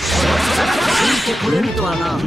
ついてこれるとはな。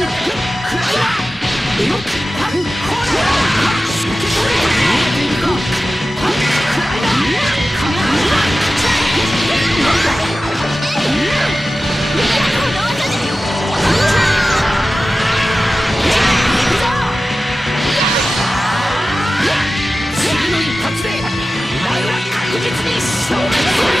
確実に勝利する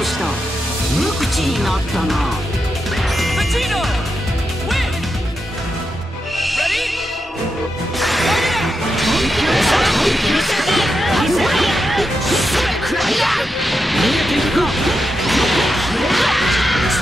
うした？無口になったな。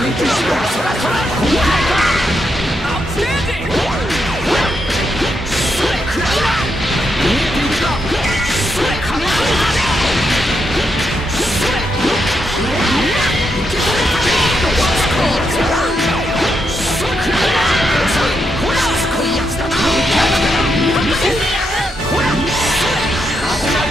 追求しろそらそら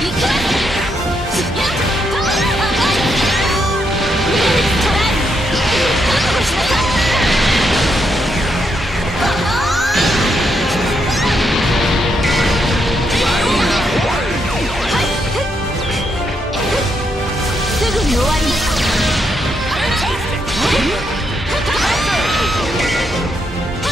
すぐ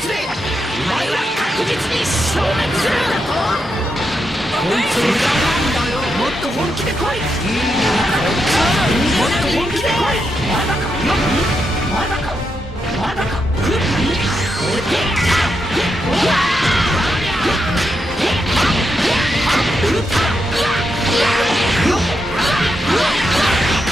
次の一発でお前は確実に消滅するだとこいつなんだよもっと本気で来いいいもっと本気で来いまだかよまだかまだかふっおいでうわ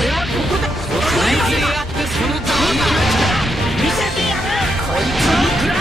俺はここだこいつにやってそのざまな見せてやるこいつを食ら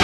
え。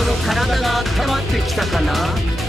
そろ体が温まってきたかな？い。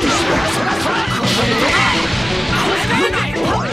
てしろそらそらこれでこれだ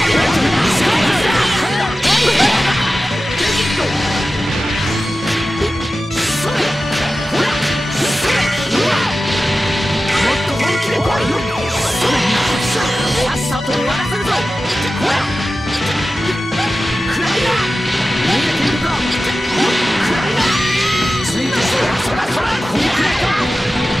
そらそらこのくらいかしつこいやつだ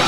す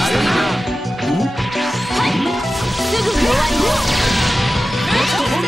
ぐ終わり。よ